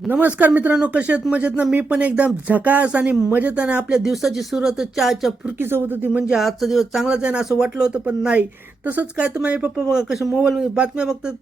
नमस्कार मित्रांनो कसे आहेत? मजेत ना? मी पण एकदम झकास आणि मजेत आणि आपल्या दिवसाची सुरुवात चहाच्या फुरकीसोबत होती. म्हणजे आजचा दिवस चांगलाच आहे ना असं वाटलं होतं पण नाही. तसंच काय तर माझे पप्पा बघा कसे मोबाईलमध्ये बातम्या बघतात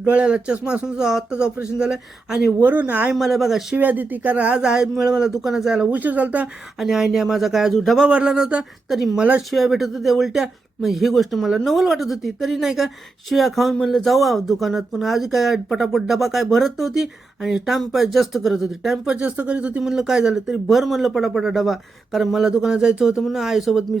डोळ्याला चष्मा असून आत्ताच ऑपरेशन झालं आणि वरून आई मला बघा शिव्या देते कारण आज आईमुळे मला दुकानात जायला उशीर झाला आणि आईने माझा काय अजून डबा भरला नव्हता तरी मला शिव्या भेटत होत्या उलट्या. मग ही गोष्ट मला नवल वाटत होती तरी नाही का शिव्या खाऊन म्हणलं जाऊ दुकानात. पण आज काय पटापट डबा काय भरत नव्हती आणि टाइमपास जास्त करत होती. टाइमपास जास्त करीत होती म्हणलं काय झालं? तरी भर म्हणलं पटापटा डबा कारण मला दुकानात जायचं होतं म्हणून आईसोबत मी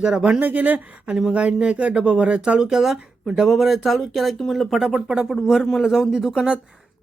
जरा भांडणं केले आणि मग आईने नाही का डबा भरायला चालू केला. मग डबा भरायला चालू केला की म्हणलं फटाफट फटाफट भर मला जाऊन दे दुकानात.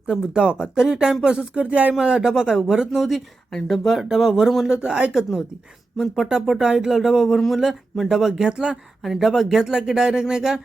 तर दवा का तरी टाईमपासच करते आई मला डबा काय भरत नव्हती आणि डबा डबा भर म्हणलं तर ऐकत नव्हती. मग पटापट आईला डबा भर म्हणलं मग डबा घेतला आणि डबा घेतला की डायरेक्ट नाही का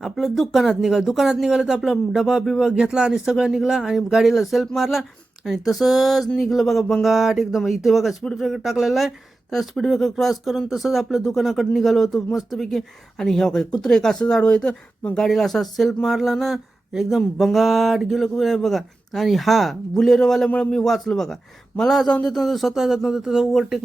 आपलं दुकानात निघालं. दुकानात निघालं तर आपला डबा बिबा घेतला आणि सगळं निघला आणि गाडीला सेल्फ मारला. आणि तसंच निघलं बघा बंगाट एकदम. इथे बघा स्पीड ब्रेकर टाकलेला आहे. त्या स्पीड ब्रेकर क्रॉस करून तसंच आपल्या दुकानाकडे निघालो होतो मस्तपैकी. आणि ह्या काही कुत्रे एक असं जाडवं येतं मग गाडीला असा सेल्फ मारला ना एकदम बंगाट गेलो की नाही बघा. आणि हा बुलेरोवाल्यामुळे मी वाचलो बघा. मला जाऊन देत नव्हतं स्वतः जात नव्हतं तसं ओव्हरटेक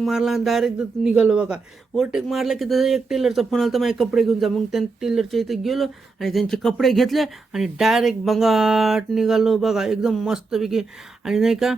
मारला आणि डायरेक्ट निघालो बघा. ओव्हरटेक मारला की तसं एक टेलरचा फोन आला तर माझे कपडे घेऊन जा. मग त्या टेलरच्या इथे गेलो आणि त्यांचे कपडे घेतले आणि डायरेक्ट बंगाट निघालो बघा. एकदम मस्तपैकी. आणि नाही का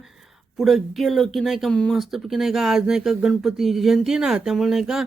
पुढं गेलो की नाही का मस्तपैकी नाही का आज नाही का गणपती जयंती ना त्यामुळे नाही का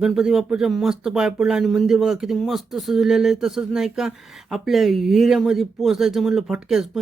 गणपती बाप्पाच्या मस्त पाय पडला आणि मंदिर बघा किती मस्त सजवलेलं आहे. तसंच नाही का आपल्या एरियामध्ये पोहोचायचं म्हणलं फटक्यास प-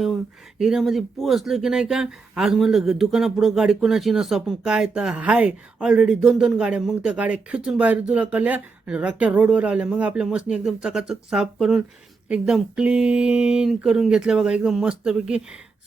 एरियामध्ये पोहोचलं की नाही का आज म्हणलं दुकानापुढं गाडी कोणाची नसतो आपण काय तर हाय. ऑलरेडी दोन दोन गाड्या मग त्या गाड्या खिचून बाहेर तुला काढल्या आणि राख्या रोडवर आल्या. मग आपल्या मस्ती एकदम चकाचक साफ करून एकदम क्लीन करून घेतल्या बघा. एकदम मस्तपैकी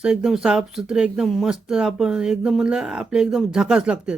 एकदम साफसुथरं एकदम मस्त आपण एकदम म्हणलं आपले एकदम झकास लागते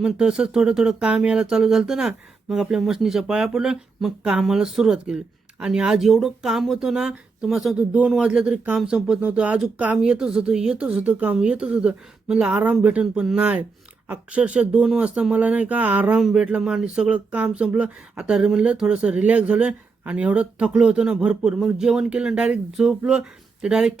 मग तसंच थोडं थोडं काम यायला चालू झालं ना मग आपल्या मशनीच्या पाया पडलं मग कामाला सुरुवात केली. आणि आज एवढं काम होतं ना तुम्हाला सांगतो दोन वाजल्या तरी काम संपत नव्हतं. अजून काम येतच होतं येतच होतं काम येतच होतं. म्हणलं आराम भेटन पण नाही. अक्षरशः दोन वाजता मला नाही का आराम भेटला मग आणि सगळं काम संपलं. आता रे म्हणलं थोडंसं रिलॅक्स झालं आणि एवढं थकलो होतो ना भरपूर. मग जेवण केलं डायरेक्ट झोपलो. ते डायरेक्ट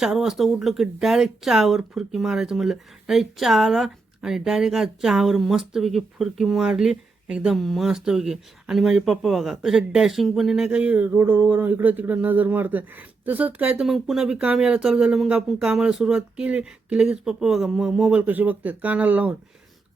चार वाजता उठलो की डायरेक्ट चहावर फुरकी मारायचं म्हणलं. डायरेक्ट चहाला आणि डायरेक्ट आज चहावर मस्तपैकी फुरकी मारली एकदम मस्तपैकी. आणि माझे पप्पा बघा कसे डॅशिंग पण नाही काही रोडवर इकडं तिकडं नजर मारतं. तसंच काय तर मग पुन्हा बी काम यायला चालू झालं मग आपण कामाला सुरुवात केली की लगेच पप्पा बघा म मोबाईल कसे बघतात कानाला लावून.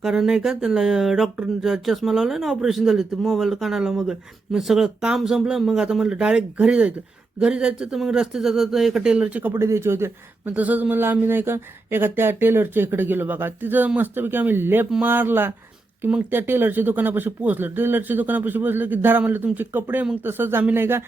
कारण नाही का त्यांना डॉक्टरचा चष्मा लावला ना ऑपरेशन झालं तर मोबाईल कानाला मग मग सगळं काम संपलं मग आता म्हणलं डायरेक्ट घरी जायचं. घरी जायचं तर मग रस्ते जातात एका टेलरचे कपडे द्यायचे होते. मग तसंच म्हणलं आम्ही नाही का एका त्या टेलरच्या इकडे गेलो बघा. तिथं मस्तपैकी आम्ही लेप मारला की मग त्या टेलरच्या दुकानापाशी पोहोचलं. टेलरच्या दुकानापाशी पोहोचलं की धरा म्हणलं तुमचे कपडे मग तसंच आम्ही नाही का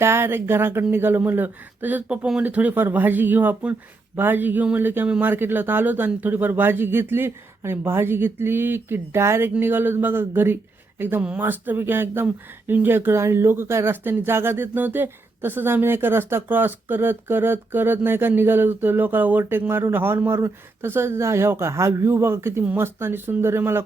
डायरेक्ट घराकडे निघालो म्हणलं. तसेच पप्पा म्हणले थोडीफार भाजी घेऊ आपण. भाजी घेऊ म्हणलं की आम्ही मार्केटला तर आलोत आणि थोडीफार भाजी घेतली. आणि भाजी घेतली की डायरेक्ट निघालो बघा घरी. एकदम मस्तपैकी एकदम एन्जॉय करू आणि लोक काय रस्त्याने जागा देत नव्हते तसंच आम्ही नाही का रस्ता क्रॉस करत करत करत नाही का निघालो होतो लोकांना ओव्हरटेक मारून हॉर्न मारून. तसंच ह्या हो का हा व्ह्यू बघा किती मस्त आणि सुंदर आहे मला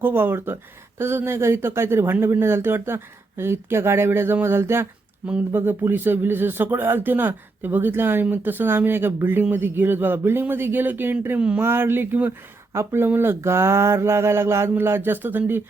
खूप आवडतो तसंच नाही का इथं काहीतरी भांडणं बिंडणं झालं ते वाटतं. इतक्या गाड्या बिड्या जमा झाल्या मग बघ पोलीस बिलिस सगळं आलते ना ते बघितलं आणि मग तसं आम्ही नाही का बिल्डिंगमध्ये गेलोच बघा. बिल्डिंगमध्ये गेलो की एंट्री मारली की मग आपलं म्हणलं गार लागायला लागला. आज म्हणलं जास्त थंडी.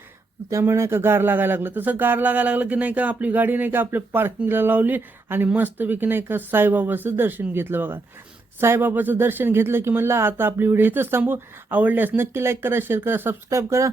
त्यामुळे नाही का गार लागायला लागलं. तसं गार लागायला लागलं की नाही का आपली गाडी नाही का आपल्या पार्किंगला लावली आणि मस्तपैकी नाही का साईबाबाचं दर्शन घेतलं बघा. साईबाबाचं दर्शन घेतलं की म्हणलं आता आपली व्हिडिओ इथंच थांबू. आवडल्यास नक्की लाईक करा शेअर करा सबस्क्राईब करा.